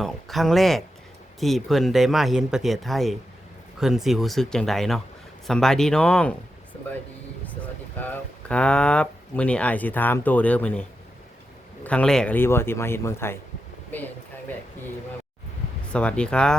น้องครั้งแรกที่เพิ่นได้มาเห็นประเทศไทย เพิ่นสิรู้สึกจังใดเนาะสำบายดีน้อง สบายดี สวัสดีครับครับมื้อนี้อ้ายสิถามโตเด้อมื้อนี้ครั้งแรกอะลีบ่ที่มาเห็นเมืองไทย แม่นครั้งแรกที่มาสวัสดีครั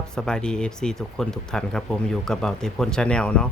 บสบายดี FC ทุกคนทุกท่านครับผมอยู่กับเบาเตยพ่นชาแนลเนาะ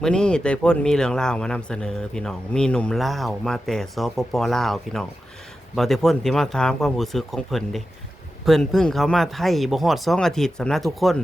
มื้อนี้เตยพ่นมีเรื่องเล่าวมานำเสนอพี่น้องมีหนุ่มลาวมาแต่สปปลาวพี่น้องเบาเตยพ่นที่มาถามความรู้สึกของเพิ่นเด้ เพิ่นเพิ่งเขามาไทยบ่ฮอด2อาทิตย์สำนักทุกคน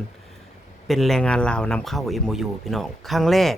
เป็นแรงงานลาวนำเข้า MOU พี่น้องครั้งแรก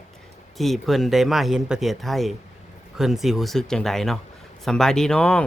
ที่เพิ่นได้มาเห็นประเทศไทย เพิ่นสิรู้สึกจังใดเนาะสำบายดีน้อง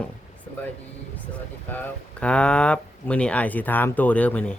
สบายดีสวัสดีครับครับมื้อนี้อ้ายสิถามโตเด้อมื้อนี้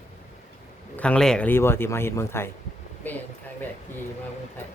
ครั้งแรกอะลีบ่ที่มาเห็นเมืองไทย แม่นครั้งแรกที่มาเมืองไทย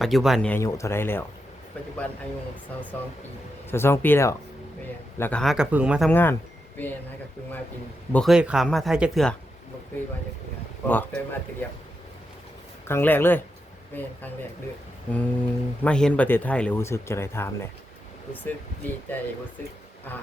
ปัจจุบันเนี่ยอายุเท่าไรแล้วปัจจุบันอายุ22ปีสิบสองปีแล้วแม่นแล้วก็หากระพึ่งมาทำงาน แม่นฮะก็เพิ่งมาปีนี้บ่เคยขามมาไทยจักเทื่อ บ่เคยมาจักเทื่อบ่เคยมาเทื่อเดียวครั้งแรกเลย แม่นครั้งแรกเด้ออืมมาเห็นประเทศไทยหรือรู้สึกจะได้ถามแหละรู้สึกดีใจรู้สึกอ่า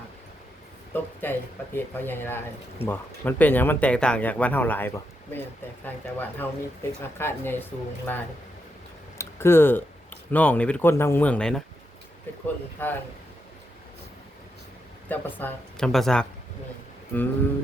ตกใจประเทศเขาใหญ่หลายบ่มันเป็นหยังมันแตกต่างจากบ้านเฮาหลายบ่แม่นแต่ทางจังหวัดเฮามีตึกอาคารใหญ่สูงหลาย คือน้องนี่เป็นคนทางเมืองไหนนะเป็นคนทางเจ้าประสาทจำปาสักแม่น อืม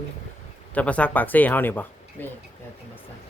จำปาสักปากเซ่เฮานี่บ่แม่นแต่ธรรมศาสตร์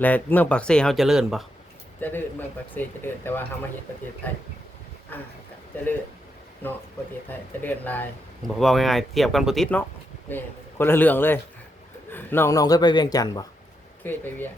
และเมืองปากเซ่เฮาเจริญบ่จะเดินเมืองปักเซจะเดินแต่ว่าเฮามาเฮ็ดประเทศไทยอ่าก็จะเดินเนาะประเทศไทยจะเดินลายบ่เว้าง่ายๆเทียบกันบ่ติดเนาะแม่คนละเรื่องเลยน้องน้องเคยไปเวียงจันทน์บ่เคยไปเวียง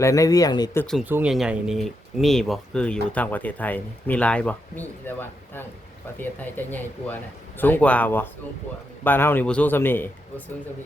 และในเวียงนี่ตึกสูงๆใหญ่ๆนี่มีบ่คืออยู่ทางประเทศไทยนี่มีหลายบ่มีแต่ว่าทาง ประเทศไทยจะใหญ่กว่านะสูงกว่าบ่ สูงกว่าบ้านเฮานี่บ่สูงซำนี้บ่สูงสวิ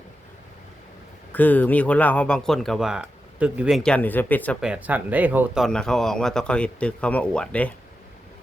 คือมีคนเล่าวเฮาบางคนก็ว่า ตึกอยู่เวียงจันทน์นี่สเปดสแปดชั้นเด้เขาตอนน่ะเขาออกมาตอนเขาเฮ็ดตึกเขามาอวดเด้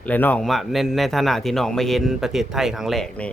และน้องมาในในฐานะที่น้องมาเห็นประเทศไทยครั้งแรกนี่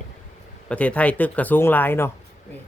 ประเทศไทยตึกก็สูงหลายเนาะแม่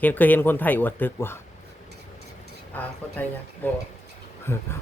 เห็นเคยเห็นคนไทยอวดตึกบ่อ่าคนไทยยังบ่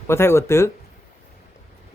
คนไทยอวดตึก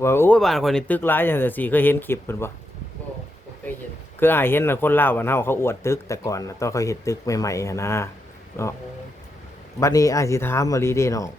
ว่าโอ้ยบ้านข่อยนี่ตึกหลายจังซี่สิเคยเห็นคลิปเพิ่นบ่บ่บ่ เคยเห็นคืออ้ายเห็นน่ะคนลาวบ้านเฮาเขาอวดตึกแต่ก่อนน่ะตอนเขาเฮ็ดตึกใหม่ๆอะนะเนาะโอ้บัดนี้อ้ายสิถามมาลีเด้น้อง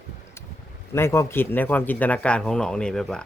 ในความคิดในความจินตนาการของน้องนี่แบบว่า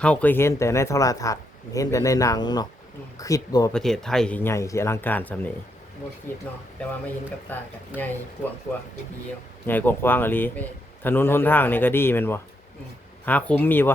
เฮาเคยเห็นแต่ในโทรทัศน์เห็นแต่ในหนังเนาะอืมคิดบ่ว่าประเทศไทยสิใหญ่สิอลังการซำนี้บ่คิดเนาะแต่ว่าไม่เห็นกับตาก็ใหญ่กว้างกว่าอีเดียวใหญ่กว้างๆอะลีแม่ถนนหนทางนี่ก็ดีแม่นบ่อืมหาคุ้มมีบ่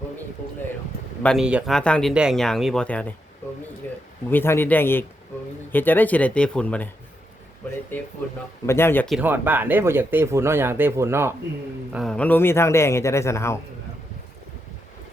บ่มีคุ้มเลยเนาะบัดนี้อยากหาทางดินแดงย่างมีบ่แถวนี้ บ่มีเลยบ่มีทางดินแดงอีกบ่มีเฮ็ดจะได้สิได้เตะฝุ่นบ่เนี่ยบ่ได้เตะฝุ่นเนาะบัดยามอยากคิดฮอดบ้านเด้บ่อยากเตะฝุ่นเนาะอย่างเตะฝุ่นเนาะอืมอ่ามันบ่มีทางแดงเฮ็ดจะได้สนะเฮา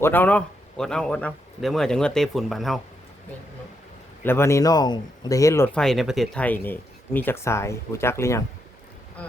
อดเอาเนาะอดเอาอดเอาเดี๋ยวเมื่อจะเงือเตะฝุ่นบ้านเฮาแม่นเนาะแล้ววันนี้น้องได้เห็นรถไฟในประเทศไทยนี่ มีจักสายรู้จักหรือยังอ่า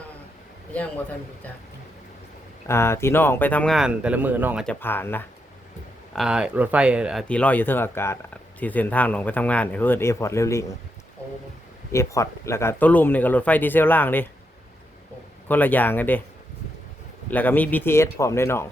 ย่างบ่ทันรู้จักอ่าที่น้องไปทำงานแต่ละมือน้องอาจจะผ่านนะอ่ารถไฟอ่าที่ลอยอยู่เทิงอากาศอะ ที่เส้นทางน้องไปทำงานเนี่ยเขาเอิ้นเอพอร์ตเรลลิงโอ้เอพอร์ตแล้วก็ตัวลุมนี่ก็รถไฟดีเซลล่างเด้คนละอย่างกันเด้แล้วก็มี BTS พร้อมด้วยน้อง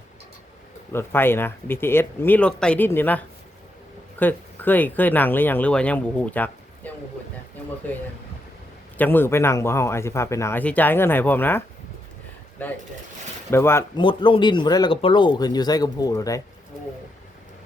รถไฟนะ BTS มีรถไต้ดินนี่นะเคยเคยเคยนั่งหรือยังหรือว่ายังบ่ฮู้จักยังบ่รู้จักยังบ่เคยนั่งจักมือไปนั่งบ่เฮาไอสิพาไปนั่งไอสิจ่ายเงินให้พร้อมนะได้ได้แบบว่ามุดลงดินบ่ได้แล้วก็โปโลขึ้นอยู่ใส่กับผู้หรือได้โอ้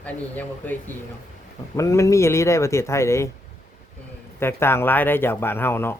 อันนี้ยังบ่เคยขี่เนาะ มันมันมีอีหลีได้ประเทศไทยเด้อืมแตกต่างหลายได้จากบ้านเฮาเนาะ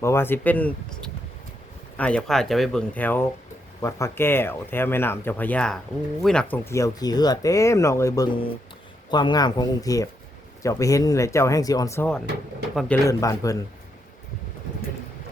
บ่ว่าสิเป็นอ่าอยากพาจะไปเบิ่งแถววัดพระแก้ว แถวแม่น้ำเจ้าพระยาอุ้ยนักท่องเที่ยวขี่เรือเต็มน้องเอ้ยเบิ่งความงามของกรุงเทพเจ้าไปเห็นแล้วเจ้าแห่งสิออนซ่อน ความเจริญบ้านเพิ่น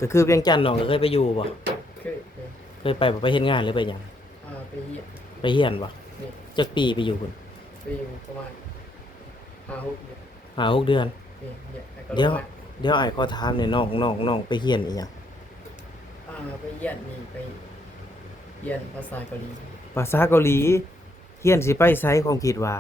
ก็คือเวียงจันทน์น้องก็เคยไปอยู่บ่เคยเคยเคยไปบ่ไปเฮ็ดงานหรือไปหยังอ่าไปเยี่ยมไปเฮียนบ่นี่จักปีไปอยู่พุ่นไปอยู่ประมาณ ห้าหกเดือนหาหกเดือน นี่เนี่ยแล้วก็เดี๋ยวลงมาเดี๋ยวไอ้ายขอถามเนี่ยน้องน้องน้องไปเฮียนอีหยังอ่าไปเยี่ยมนี่ไปเยี่ยมภาษาเกาหลีภาษาเกาหลีเฮียนสิไปไสความคิดว่า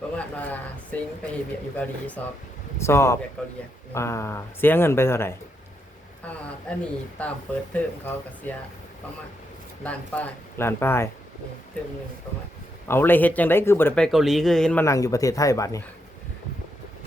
ประมาณว่าซิงไปเฮ็ดเวียกอยู่เกาหลีสอบสอบ ไปเฮ็ดเวียกเกาหลีอะอ่า เสียเงินไปเท่าไหร่อ่าอันนี้ตามเปิดเทอมเขาก็เสียประมาณล้านป้ายล้านป้ายนี่เทอมหนึงประมาณ เอาเลยเฮ็ดจังไดคือบ่ได้ไปเกาหลีคือเห็นมานั่งอยู่ประเทศไทยบัดนี้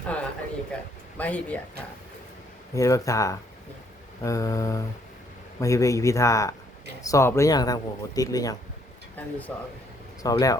อ่าอันนี้ก็มาเฮ็ดเวียกค่ะเฮ็ดรักษาเอ่อมาเฮ็ดเวกอีพิธาสอบหรือยังทางผมติดหรือยังถ้ามีสอบสอบแล้ว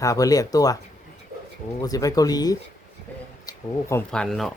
ถ้าเพิ่นเรียกตัวโอ้สิไปเกาหลีแม่โอ้ความฝันเนาะ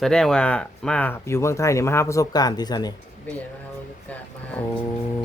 แสดงว่ามาอยู่เมืองไทยนี่มาหาประสบการณ์ที่ซั่นนี่แม่มาเอาโอกาสมาหาโอ้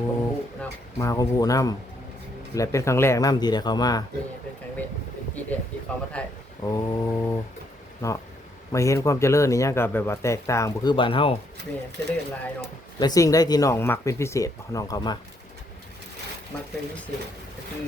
ผมบุเนาะมาของผู้นำ และเป็นครั้งแรกนํที่ได้เข้ามาแม่เป็นครั้งแรกเป็นปีแรกที่เขามาไทยโอ้เนาะมาเห็นความเจริญนี่ยังก็แบบว่าแตกต่างบ่คือบ้านเฮาแม่จะเลื่อนลายเนาะและสิ่งใดที่น้องมักเป็นพิเศษบ่น้องเขามามันเป็นพิเศษก็คือ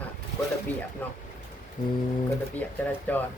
อะกฎระเบียบเนาะอืมกฎระเบียบจราจร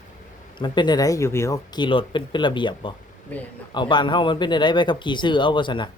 มันเป็นไดๆอยู่พี่เขาขี่รถเป็นเป็นระเบียบบ่แม่เนาะเอาบ้านเฮามันเป็นไดๆไปขับขี่ซื้อเอาว่าซั่นน่ะ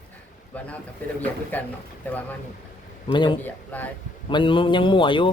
บ้านเฮากับเป็นระเบียบด้วยกันเนาะแต่ว่ามันนี่ มันยัง ระเบียบลายมันยังมั่วอยู่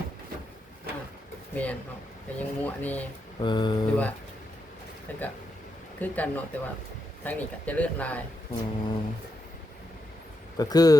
อะแม่เนาะแต่ยังมั่วนี่เออคือว่าแล้วก็คือกันเนาะแต่ว่าทางนี้ก็จะเลื่อนลายอืมก็คือ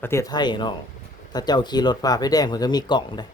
ประเทศไทยเนาะ ถ้าเจ้าขี่รถฝ่าไฟแดงเพิ่นก็มีกล่องได้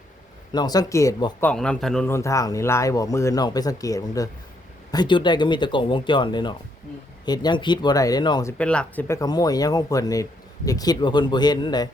น้องสังเกตบ่กล่องนำถนนหนทางนี่ลายบ่มือน้องไปสังเกตเบิ่งเด้อ ไปจุดใดก็มีแต่กล่องวงจรเด้เนาะ อืมเฮ็ดหยังผิดบ่ได้เด้น้องสิไปลักสิไปขโมยหยังของเพิ่นนี่อย่าคิดว่าเพิ่นบ่เห็นเด้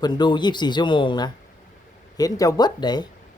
เพิ่นดู24ชั่วโมงนะ เห็นเจ้าเบิดเด้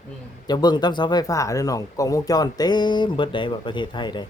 อืมเจ้าเบิ่งตามเสาไฟฟ้าเด้อน้องกล้องวงจรเต็มเบิดเด้บ่ประเทศไทยเด้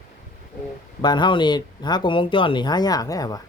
โอ้บ้านเฮานี่หากล้องวงจรนี่หายากแท้ว่ะ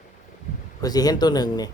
เพิ่นสิเห็นตัวหนึ่งนี่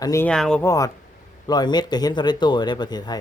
อันนี้ยางบ่พอ100เมตรก็เห็นเท่าไรโตได้ประเทศไทย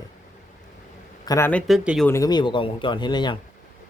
ขนาดในตึกจะอยู่นี่ก็มีบ่กล้องวงจรเห็นหรือยัง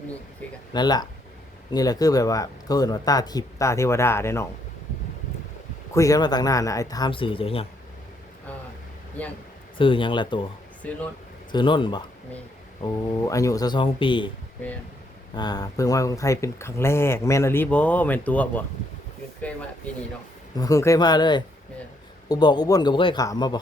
มีคือกันนั่นล่ะ นี่แหละคือแบบว่าเขาเอิ้นว่าตาทิพย์ตาเทวดาได้น้อง คุยกันมาตั้งนานนะไอ้ถามสื่อจะหยังอ่า ยังสื่อหยังละตัวซื้อรถสื่อนนท์บ่มีโอ้อายุ22ปี แม่นอ่า เพิ่งมาเมืองไทยเป็นครั้งแรก แม่นอลีบ่แม่นตัวบ่คือเคยมาปีนี้เนาะเพิ่งเคยมาเลย แม่นอุบอกอุบลก็บ่เคยขามมาบ่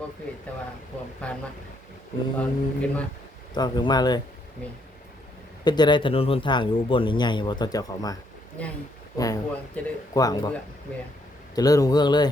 บ่เคยแต่ว่าผมผ่านมาอืมตอนขึ้นมาตอนขึ้นมาเลยมีเป็นจะได้ถนนหนทางอยู่อุบลนี่ใหญ่บ่ตอนเจ้าเข้ามา ใหญ่ใหญ่กว้างจะได้กว้างบ่ แม่นเจริญรุ่งเรืองเลย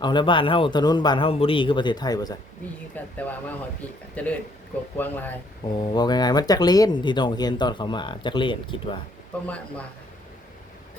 เอาแล้วบ้านเฮาถนนบ้านเฮาบ่ดีคือประเทศไทยบ่ซั่นมีคือกันแต่ว่ามาหอยปีกจะเดินกบกว้างลาย โอ้เว้าง่ายๆมันจักเลนที่น้องเห็นตอนเข้ามาจักเลนคิดว่าประมาณว่า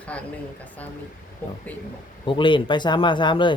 ข้างหนึ่งกับสามลิตรหกลิตรบอกหกเลนไปสามมาสามเลย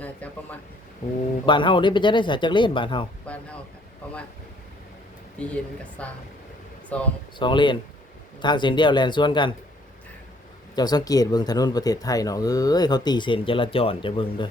น่าจะประมาณโอ้บ้านเฮานี่เป็นจะได้สาจักเลนบ้านเฮาบ้านเฮากับประมาณที่เห็นกับสามสองสองเลนทางเส้นเดียวแลนสวนกัน เจ้าสังเกตเบิ่งถนนประเทศไทยเนาะเอ้ยเขาตีเส้นจราจรจะเบิ่งเด้อ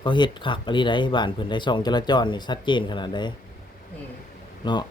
เขาเฮ็ดคักอะไรได้บ้านเพิ่นได้ช่องจราจรนี่ชัดเจนขนาดใดอืมเนาะ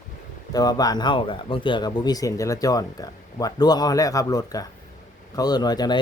แต่ว่าบ้านเฮาก็บางเทื่อก็บ่มีเส้นจราจรก็วัดดวงเอาแหล้วครับรถก็เขาเอิ้นว่าจังได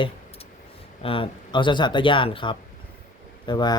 อ่าเอาสัญชาตญาณครับแปลว่า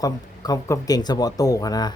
ความความความเก่งเฉพาะโตวหั้นนะ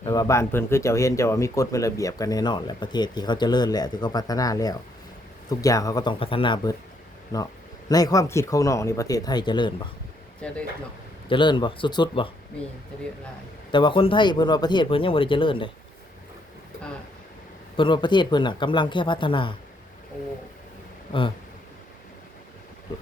แปลว่าบ้านเพิ่นคือเจ้าเห็นเจ้าว่ามีกฎมีระเบียบกันแน่นอนแหละประเทศที่เขาเจริญแล้วที่เขาพัฒนาแล้ว ทุกอย่างเขาก็ต้องพัฒนาเบิดเนาะในความคิดของน้องนี่ประเทศไทยเจริญบ่ จะเดินเนาะ เจริญบ่สุดๆบ่มีจะเดินลายแต่ว่าคนไทยเพิ่นว่าประเทศเพิ่นยังบ่ได้เจริญเลยอ่าเพิ่นว่าประเทศเพิ่นน่ะกำลังแค่พัฒนา โอ้เออ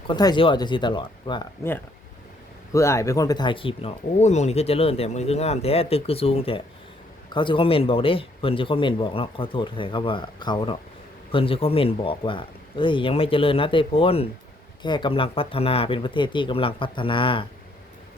คนไทยสิว่าจังซี่ตลอดว่า เนี่ย คืออ้ายเป็นคนไปถ่ายคลิปเนาะโอ้ยหมองนี้คือเจริญแต่หมองนี้คืองามแท้ตึกคือสูงแต่เขาสิคอมเมนต์บอกเด้เพิ่นสิคอมเมนต์บอกเนาะขอโทษใส่ครับว่าเขาเนาะเพิ่นสิคอมเมนต์บอกว่า เอ้ย ยังไม่เจริญนะเต้ยพ้นแค่กำลังพัฒนาเป็นประเทศที่กำลังพัฒนา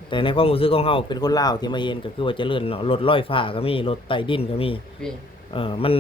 แต่ในความรู้สึกของเฮาเป็นคนลาวที่มาเห็นก็คือว่าเจริญเนาะรถลอยฟ้าก็มีรถไต่ดินก็มีมีเออมัน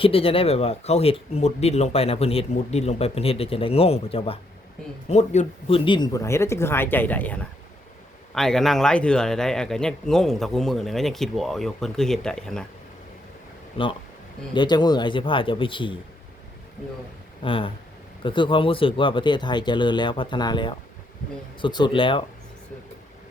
คิดได้จะได้แบบว่า เขาเห็ดมุดดินลงไปนะเพิ่นเห็ดมุดดินลงไปเพิ่นเห็ดได้จะได้งงพระเจ้าบ่าอืมมุดอยู่พื้นดินพุ่นน่ะเฮ็ดได้จะคือหายใจได้หั่นน่ะอ้ายก็นั่งไล่เถื่อเลยได้อ้ายก็ยังงงแต่กูมือเนี่ยก็ยังคิดบ่ออกอยู่เพิ่นคือเฮ็ดได้หั่นน่ะเนาะอืมเดี๋ยวจังมืออ้ายสิพาเจะไปขี่อยู่อ่า ก็คือความรู้สึกว่าประเทศไทยเจริญแล้วพัฒนาแล้วมี สุดๆแล้วสุด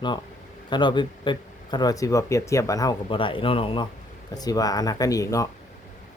เนาะคันว่าไปไปคันว่าสิว่าเปรียบเทียบบ้านเฮาก็บ่ได้เนาะน้องเนาะก็สิว่าอันนั้นกันอีกเนาะ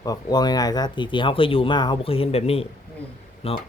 บอกว่าง่ายๆซะที่ที่เฮาเคยอยู่มาเฮาบ่เคยเห็นแบบนี้มีเนาะ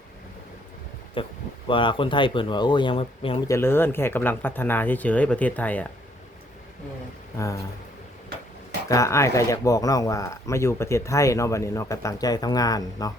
แต่เวลาคนไทยเพิ่นว่าโอ้ยังไม่ยังไม่เจริญแค่กำลังพัฒนาเฉยๆประเทศไทยอะอืมอ่าก็อ้ายก็อยากบอกน้องว่ามาอยู่ประเทศไทยเนาะบัดนี้เนาะก็ตั้งใจทำงานเนาะ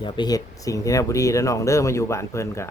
อย่าไปเฮ็ดสิ่งที่แนวบ่ดีแล้วน้องเด้อมาอยู่บ้านเพิ่นก็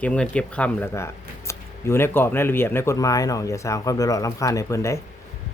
เก็บเงินเก็บคำแล้วก็อยู่ในกรอบในระเบียบในกฎหมายน้องอย่าสร้างความเดือดร้อนรำคาญให้เพิ่นเด้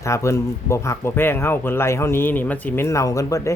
ถ้าเพิ่นบ่หักบ่แพงเฮาเพิ่นไล่เฮาหนี้นี่มันสิเหม็นเน่ากันเบิดเด้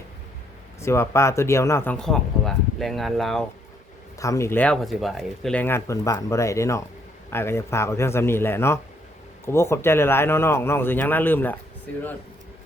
สิว่าปลาตัวเดียวเน่าทั้งคลองเพราะว่าแรงงานลาวทำอีกแล้วภาษีบายคือแรงงานเพิ่นบ้านบ่ได้ได้เนาะอ้ายก็จะฝากเอาเพียงสำนี้แหละเนาะขอบคุณขอบใจหลายๆเนาะน้องน้องสิยังน่าลืมแหละซื้อรถ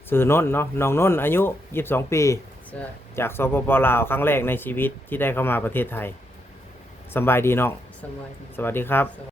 สื่อนนท์เนาะน้องนนท์อายุ 22 ปีใช่จากสปปลาวครั้งแรกในชีวิตที่ได้เข้ามาประเทศไทยสำบายดีน้อง สวัสดีครับ